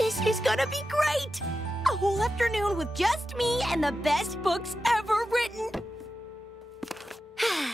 is gonna be great! A whole afternoon with just me and the best books ever written!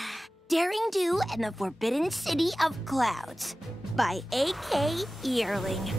Daring Do and the Forbidden City of Clouds by A.K. Yearling.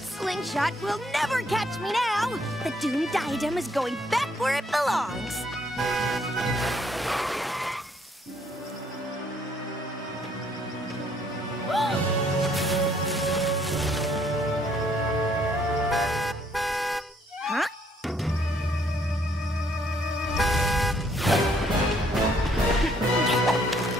Slingshot will never catch me now! The Dune Diadem is going back where it belongs!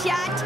Slingshot!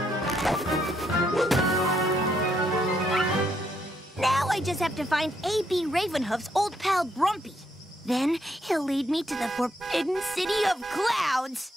Now I just have to find A.B. Ravenhoof's old pal Brumpy. Then he'll lead me to the Forbidden City of Clouds.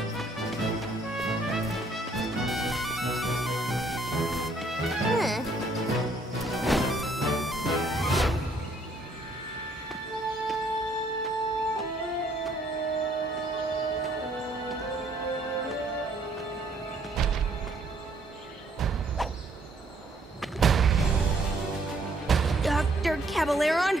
Dr. Caballeron?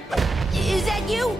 Is that you?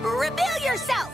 Reveal yourself!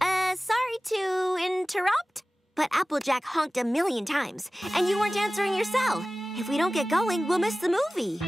Uh, sorry to interrupt, but Applejack honked a million times, and you weren't answering your cell. If we don't get going, we'll miss the movie.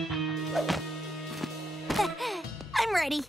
I'm ready.